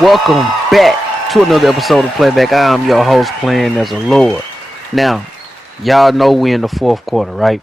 Welcome back to another episode of Playback. I am your host, playing as a Lord. Now, y'all know we in the fourth quarter, right?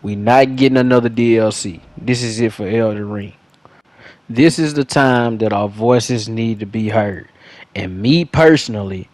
We not getting another DLC. This is it for Elden Ring. This is the time that our voices need to be heard. And me personally,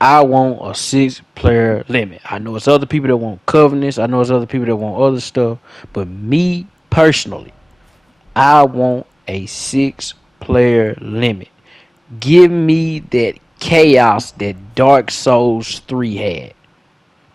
I want a six player limit. I know it's other people that want covenants. I know it's other people that want other stuff. But me personally, I want a six player limit. Give me that chaos that Dark Souls 3 had.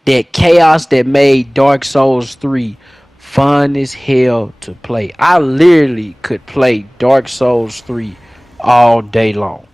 That chaos that made Dark Souls 3 fun as hell to play. I literally could play Dark Souls 3 all day long.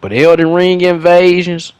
But Elden Ring Invasions,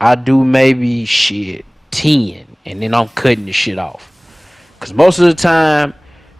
I do maybe shit 10 and then I'm cutting the shit off. Cause most of the time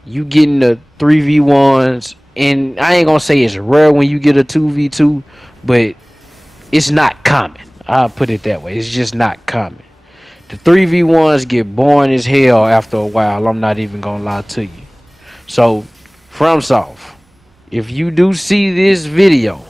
you getting the 3v1s and I ain't gonna say it's rare when you get a 2v2, but it's not common. I'll put it that way. It's just not common. The 3v1s get boring as hell after a while. I'm not even gonna lie to you. So, from FromSoft, if you do see this video,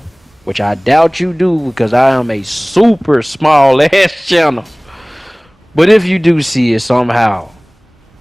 which I doubt you do because I am a super small ass channel. But if you do see it somehow,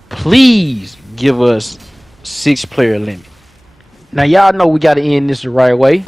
please give us six player limit. Now y'all know we gotta end this the right way.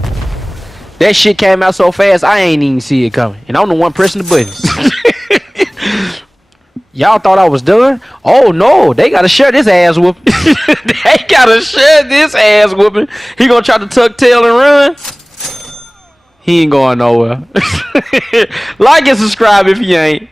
That shit came out so fast I ain't even see it coming. And I'm the one pressing the buttons. y'all thought I was done? Oh no, they gotta share this ass whooping. they gotta share this ass whooping. He gonna try to tuck tail and run. He ain't going nowhere. like and subscribe if you ain't.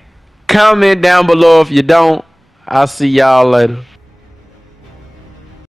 Comment down below if you don't. I'll see y'all later.